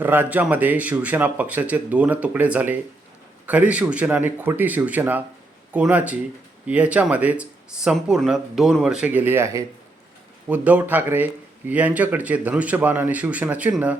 राज्यामध्ये शिवसेना पक्षाचे दोन तुकडे झाले. खरी शिवसेना आणि खोटी शिवसेना कोणाची याच्यामध्येच संपूर्ण दोन वर्षे गेली आहेत. उद्धव ठाकरे यांच्याकडचे धनुष्यबाण आणि शिवसेना चिन्ह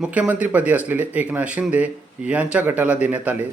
मुख्यमंत्रीपदी असलेले एकनाथ शिंदे यांच्या गटाला देण्यात आले.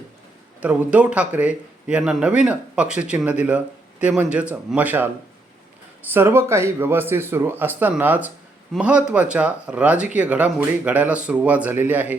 तर उद्धव ठाकरे यांना नवीन पक्षचिन्ह दिलं ते म्हणजेच मशाल. सर्व काही व्यवस्थित सुरू असतानाच महत्त्वाच्या राजकीय घडामोडी घडायला सुरुवात झालेली आहे.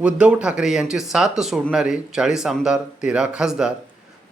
उद्धव ठाकरे यांची साथ सोडणारे चाळीस आमदार तेरा खासदार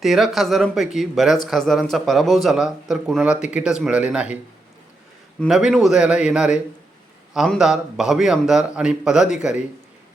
तेरा खासदारांपैकी बऱ्याच खासदारांचा पराभव झाला तर कुणाला तिकीटच मिळाले नाही. नवीन उदयाला येणारे आमदार भावी आमदार आणि पदाधिकारी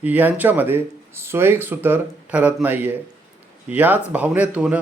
यांच्यामध्ये सोयीसुतर ठरत नाही आहे याच भावनेतून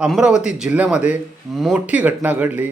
अमरावती जिल्ह्यामध्ये मोठी घटना घडली.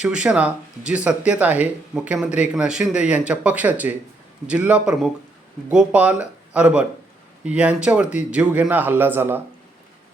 शिवसेना जी सत्तेत आहे मुख्यमंत्री एकनाथ शिंदे यांच्या पक्षाचे जिल्हा प्रमुख गोपाल अरबट यांच्यावरती जीवघेणा हल्ला झाला.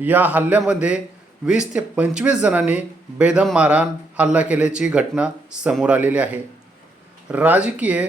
या हल्ल्यामध्ये वीस ते पंचवीस जणांनी बेदम मारहाण हल्ला केल्याची घटना समोर आलेली आहे. राजकीय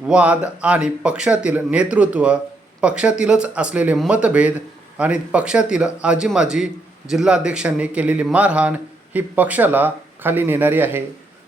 वाद आणि पक्षातील नेतृत्व पक्षातीलच असलेले मतभेद आणि पक्षातील आजी माजी जिल्हाध्यक्षांनी केलेली मारहाण ही पक्षाला खाली नेणारी आहे.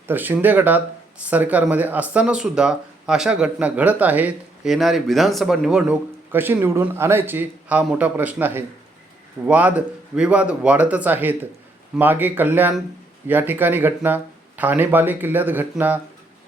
तर शिंदे गटात सरकारमध्ये असतानासुद्धा अशा घटना घडत आहेत. येणारी विधानसभा निवडणूक कशी निवडून आणायची हा मोठा प्रश्न आहे. वाद विवाद वाढतच आहेत. मागे कल्याण या ठिकाणी घटना ठाणे बाले किल्ल्यात घटना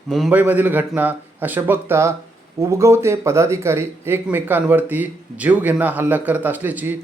मुंबईमधील घटना असे बघता उबगवते पदाधिकारी एकमेकांवरती जीवघेणा हल्ला करत असल्याची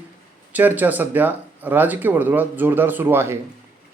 चर्चा सध्या राजकीय वर्तुळात जोरदार सुरू आहे.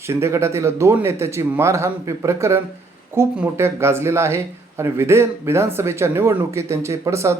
शिंदे गटातील दोन नेत्याची मारहाण प्रकरण खूप मोठ्या गाजलेलं आहे आणि विधेयन विधानसभेच्या निवडणुकीत त्यांचे पडसाद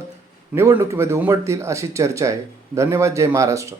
निवडणुकीमध्ये उमटतील अशी चर्चा आहे. धन्यवाद. जय महाराष्ट्र.